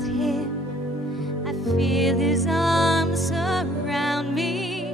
him. I feel his arms around me.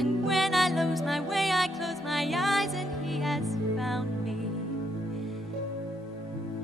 And when I lose my way, I close my eyes and he has found me.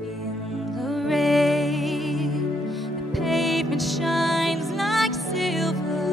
In the rain, the pavement shines like silver.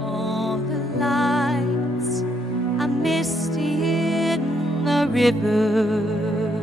All the lights are misty in the river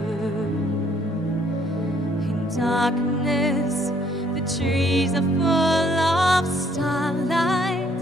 darkness, the trees are full of starlight,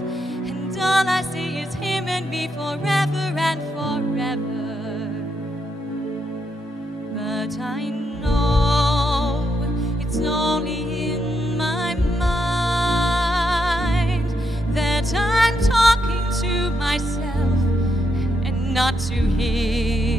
and all I see is him and me forever and forever. But I know it's only in my mind that I'm talking to myself and not to him.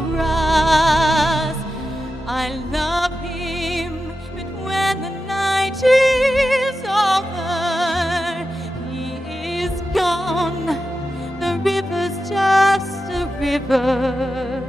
Us. I love him, but when the night is over, he is gone. The river's just a river.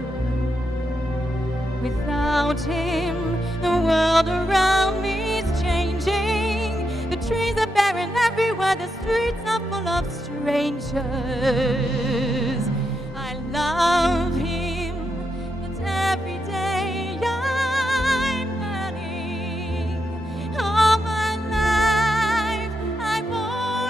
Without him, the world around me is changing. The trees are barren everywhere, the streets are full of strangers.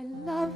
I love